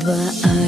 Два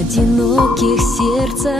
одиноких сердца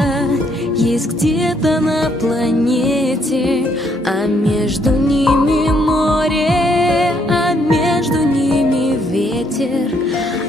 есть где-то на планете, а между ними море, а между ними ветер,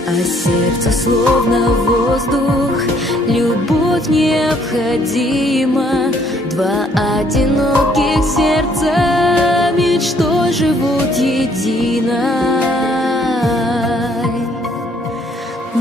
а сердце словно воздух, любовь необходима. Два одиноких сердца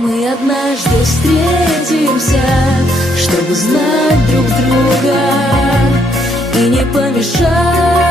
Мы однажды встретимся, чтобы знать друг друга И не помешают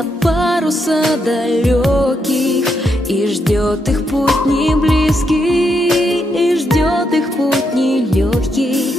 Два паруса далеких И ждет их путь не близкий И ждет их путь нелегкий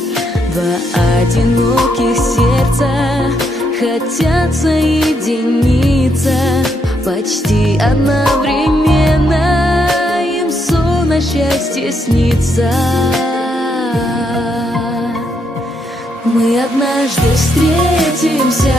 Два одиноких сердца Хотят соединиться Почти одновременно им сон на счастье снится. Мы однажды встретимся,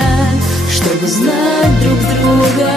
чтобы знать друг друга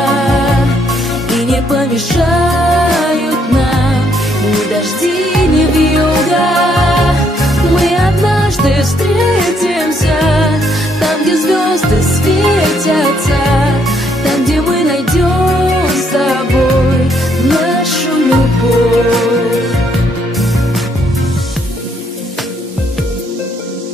И не помешают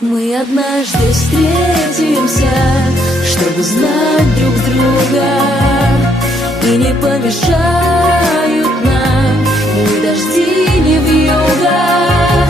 Мы однажды встретимся, чтобы знать друг друга. И не помешают нам ни дожди, ни вьюга.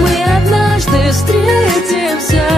Мы однажды встретимся,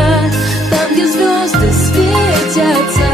там, где звезды светятся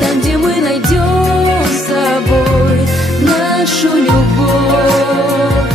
Там, где мы найдем с собой нашу любовь.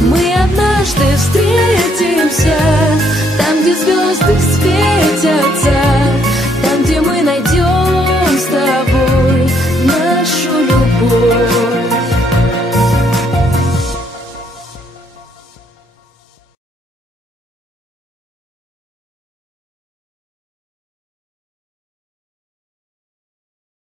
Мы однажды встретимся, там, где звезды